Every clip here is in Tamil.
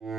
கற்க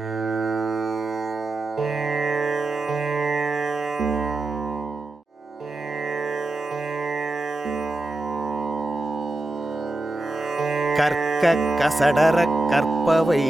கசடர கற்பவை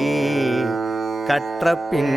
கற்ற பின்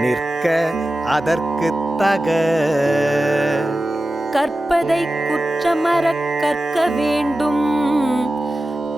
நிற்க அதற்கு தக. கற்பதை குற்றமறக் கற்க வேண்டும்.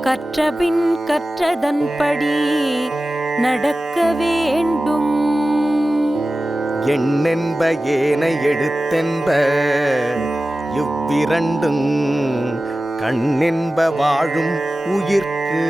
கற்றபின் கற்றதன்படி நடக்க வேண்டும். எண்ணென்ப ஏனை எழுத்தென்ப இவ்விரண்டும் கண்ணென்ப வாழும் உயிர்க்கு.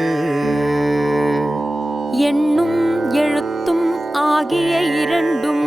எண்ணும் எழுத்தும் ஆகிய இரண்டும்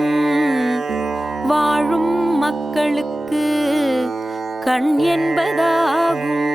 வாழும் மக்களுக்கு கண் என்பதாகும்.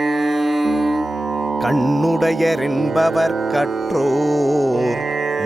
கண்ணுடையரென்பவர் கற்றோர்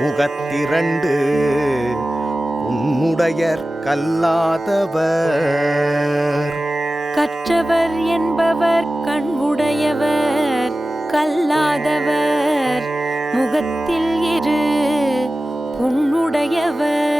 முகத்திரண்டு. உன்னுடையர் கல்லாதவர். கற்றவர் என்பவர் கண் உடையவர் கல்லாதவர் முகத்தில் இரு புண்ணுடையவர்.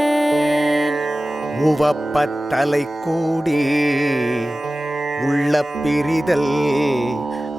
உவப்பத்தலை கூடி உள்ள பிரிதல்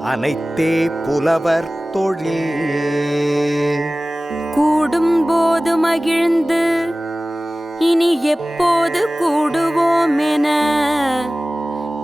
அனைத்தே புலவர் தொழில். கூடும் போது மகிழ்ந்து இனி எப்போது கூடுவோம் என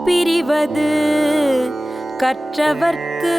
பிரிவது கற்றவர்க்கு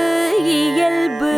இயல்பு.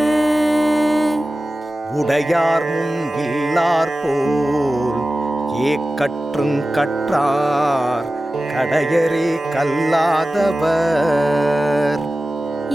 உடையார் முன் இல்லார் போல் ஏக்கற்றுங் கற்றார் கடையரே கல்லாதவர்.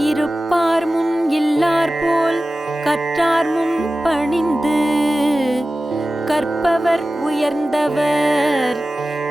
இருப்பார் முன் இல்லார் போல் கற்றார் முன் பணிந்து கற்பவர் உயர்ந்தவர்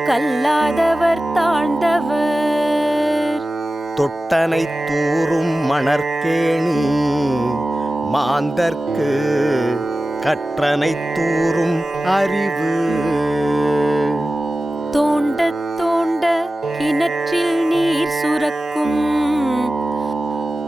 கல்லாதவர் தாழ்ந்தவர். தொட்டனை தூறும் மணற்கேணி மாந்தர்க்கு கற்றனை தூறும் அறிவு. தோண்ட தோண்ட கிணற்றில் நீர் சுரக்கும்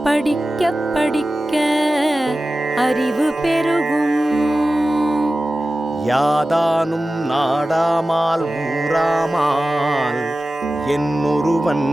படிக்க படிக்க அறிவு பெருகும். யாதானும் நாடாமால் ஊராமால். என்னொருவன்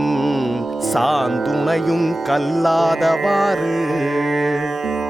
சாந்துணையும் கல்லாதவாறு.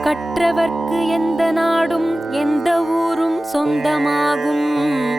கற்றவர்க்கு எந்த நாடும் எந்த ஊரும் சொந்தமாகும்.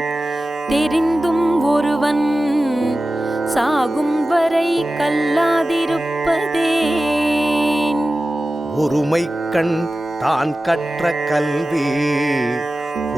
தெரிந்தும் ஒருவன் சாகும் வரை கல்லாதிருப்பதேன். ஒருமை கண் தான் கற்ற கல்வி.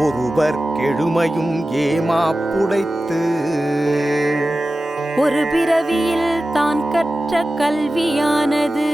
ஒருவர் கெழுமையும் ஏமாப்புடைத்து. ஒரு பிறவியில் தான் கற்ற கல்வியானது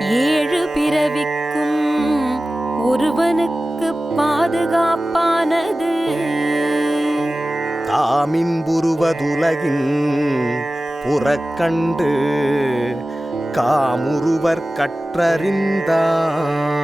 ஏழு பிறவிக்கும் ஒருவனுக்கு பாதுகாப்பானது. தாமின்புருவதுலகின் புறக்கண்டு காமுருவர் கற்றறிந்தார்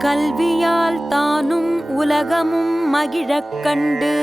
கல்வியால் தானும் உலகமும் மகிழக் கண்டு.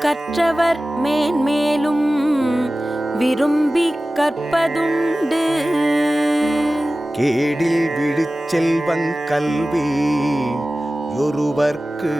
கற்றவர் மேன்மேலும் விரும்பி கற்பதுண்டு. கேடில் விடுச்செல்வங் கல்வி ஒருவர்க்கு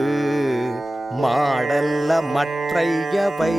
மாடல்ல மற்றையவை.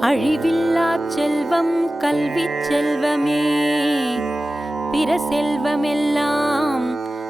அழிவில்லா செல்வம் கல்வி செல்வமே பிற செல்வமெல்லாம்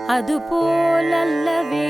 அதுபோலல்லவே.